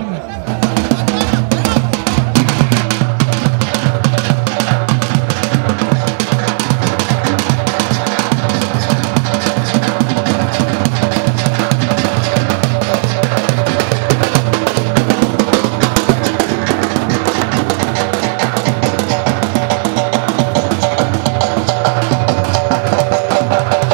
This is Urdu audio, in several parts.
Bye.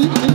Mm-hmm.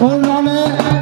Onları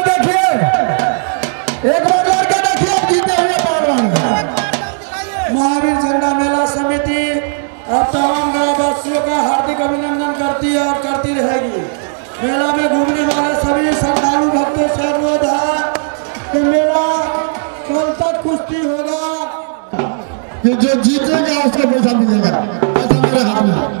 کہ جو جیتے گا اس کو پیسہ ملے گا۔ پیسہ میرے ہاتھ میں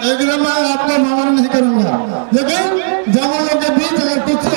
ایک دم میں آپ کا مامان نہیں کروں گا۔ لیکن جوانوں کے بیچ اگر کچھ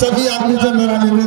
سبھی آدمی سے میرا نیو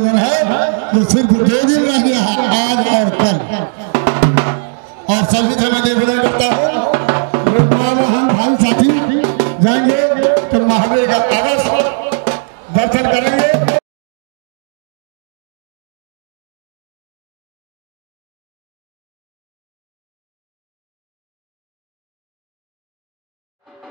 اور سبھی سے میں دیکھنا کرتا ہوں